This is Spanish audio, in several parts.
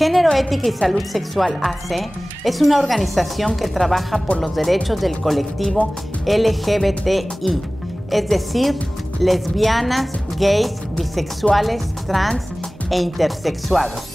Género, Ética y Salud Sexual AC es una organización que trabaja por los derechos del colectivo LGBTI, es decir, lesbianas, gays, bisexuales, trans e intersexuados.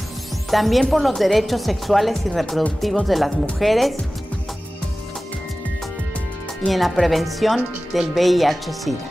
También por los derechos sexuales y reproductivos de las mujeres y en la prevención del VIH-Sida.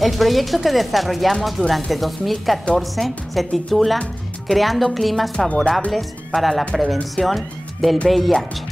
El proyecto que desarrollamos durante 2014 se titula Creando climas favorables para la prevención del VIH.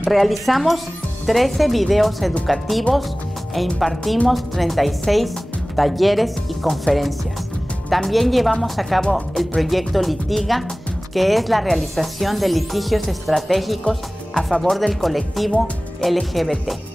Realizamos 13 videos educativos e impartimos 36 talleres y conferencias. También llevamos a cabo el proyecto Litiga, que es la realización de litigios estratégicos a favor del colectivo LGBT.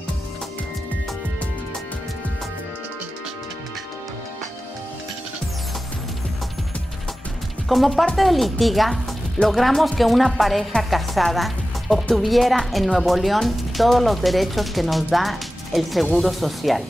Como parte de Litiga, logramos que una pareja casada obtuviera en Nuevo León todos los derechos que nos da el Seguro Social.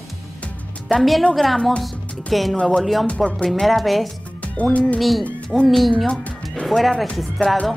También logramos que en Nuevo León por primera vez un, niño fuera registrado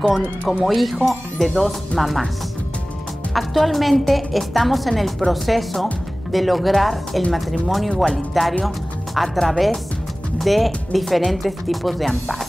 como hijo de dos mamás. Actualmente estamos en el proceso de lograr el matrimonio igualitario a través de diferentes tipos de amparo.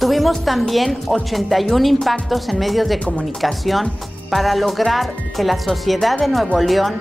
Tuvimos también 81 impactos en medios de comunicación para lograr que la sociedad de Nuevo León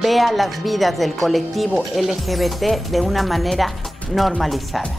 vea las vidas del colectivo LGBT de una manera normalizada.